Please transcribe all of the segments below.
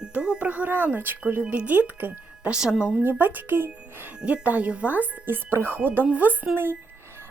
Доброго раночку, любі дітки та шановні батьки. Вітаю вас із приходом весни.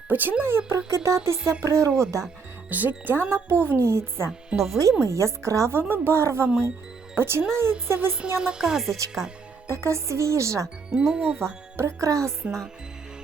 Починає прокидатися природа. Життя наповнюється новими яскравими барвами. Починається весняна казочка, така свіжа, нова, прекрасна.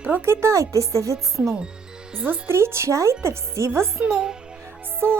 Прокидайтеся від сну, зустрічайте всі весну.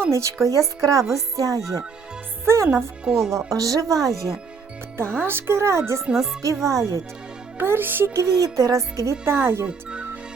Сонечко яскраво сяє, все навколо оживає, пташки радісно співають, перші квіти розквітають.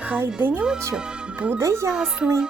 Хай денючок буде ясний,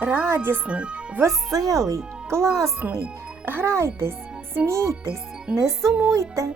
радісний, веселий, класний. Грайтесь, смійтесь, не сумуйте.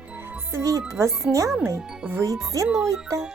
Світ весняний ви цінуйте.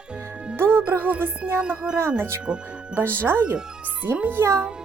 Доброго весняного раночку бажаю всім я.